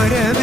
çarem